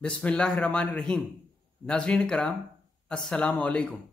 بسم اللہ الرحمن الرحیم۔ ناظرین کرام، السلام علیکم۔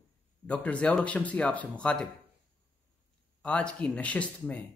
ڈاکٹر ضیاء الشمسی آپ سے مخاطب۔ آج کی نشست میں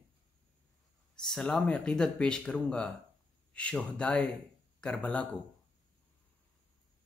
سلام عقیدت پیش کروں گا شہدائے کربلا کو۔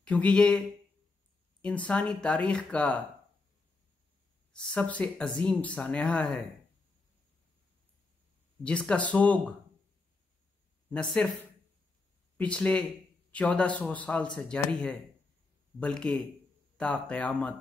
کیونکہ یہ انسانی تاریخ کا سب سے عظیم سانحہ ہے، جس کا سوگ نہ صرف پچھلے چودہ سو سال سے جاری ہے، بلکہ تا قیامت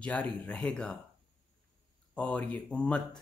جاری رہے گا۔ اور یہ امت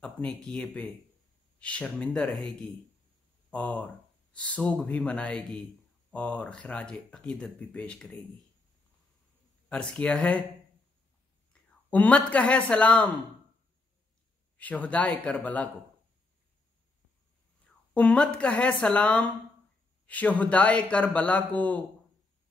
اپنے کیے پہ شرمندہ رہے گی اور سوگ بھی منائے گی اور خراج عقیدت بھی پیش کرے گی۔ عرض کیا ہے، امت کا ہے سلام شہدائے کربلا کو۔ امت کا ہے سلام شہدائے کربلا کو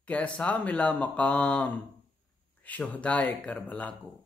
کیسا ملا مقام؟ شہدائے کربلا کو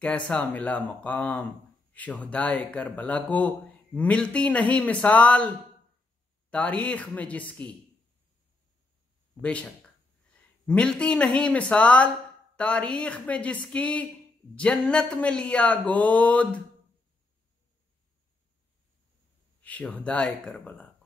کیسا ملا مقام؟ شہدائے کربلا کو ملتی نہیں مثال تاریخ میں جس کی؟ بے شک، ملتی نہیں مثال تاریخ میں جس کی؟ جنت میں لیا گود۔ شہدائے کربلا کو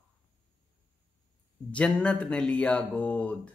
جنت نے لیا گود۔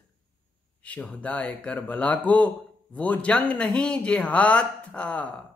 شہدائے کربلا کو وہ جنگ نہیں جہاد تھا۔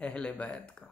اہل بیت کا۔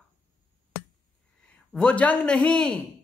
وہ جنگ نہیں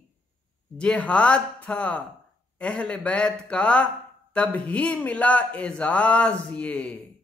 جہاد تھا۔ اہل بیت کا تب ہی ملا اعزاز یہ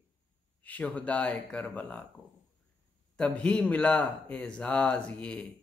شہدائے کربلا کو۔ تب ہی ملا اعزاز یہ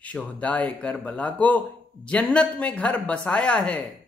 شہدائے کربلا کو۔ جنت میں گھر بسایا ہے،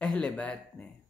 اہل بیت نے۔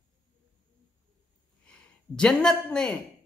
جنت نے،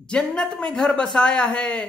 جنت میں گھر بسایا ہے،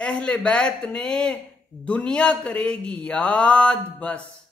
اہل بیت نے۔ دنیا کرے گی یاد بس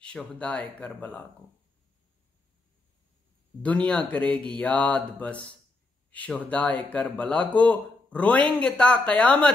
شہدائے کربلا کو۔ دنیا کرے گی یاد بس شہدائے کربلا کو۔ روئیں گے تا قیامت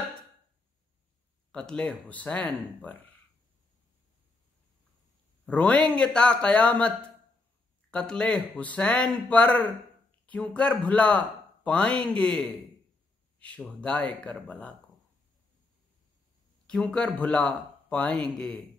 قتل حسین پر۔ روئیں گے تا قیامت۔ قتل حسین پر کیوں کر بھلا پائیں گے؟ شہدائے کربلا کو۔ کیوں کر بھلا پائیں گے؟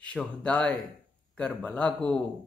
شہدائے کربلا کو۔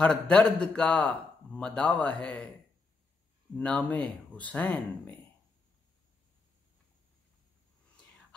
ہر درد کا مداوع ہے نام حسین میں۔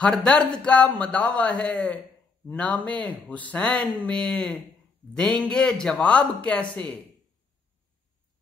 ہر درد کا مداوع ہے نام حسین میں دیں گے جواب کیسے؟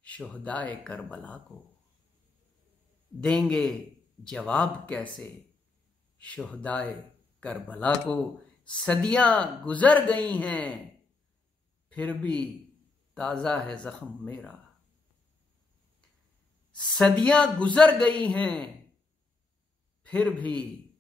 شہدائے کربلا کو دیں گے جواب کیسے؟ شہدائے کربلا کو صدیاں گزر گئی ہیں، پھر بھی تازہ ہے زخم میرا۔ صدیاں گزر گئی ہیں، پھر بھی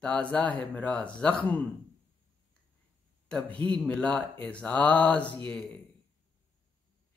تازہ ہے میرا زخم۔ تبھی ملا اعزاز یہ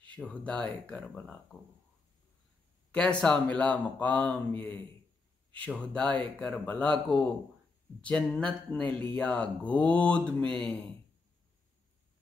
شہدائے کربلا کو۔ کیسا ملا مقام یہ شہدائے کربلا کو۔ جنت نے لیا گود میں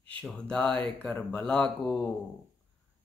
شہدائے کربلا کو۔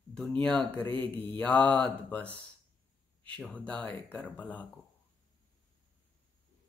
دنیا کرے گی یاد بس شہدائے کربلا کو۔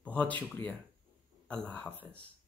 بہت شکریہ۔ اللہ حافظ۔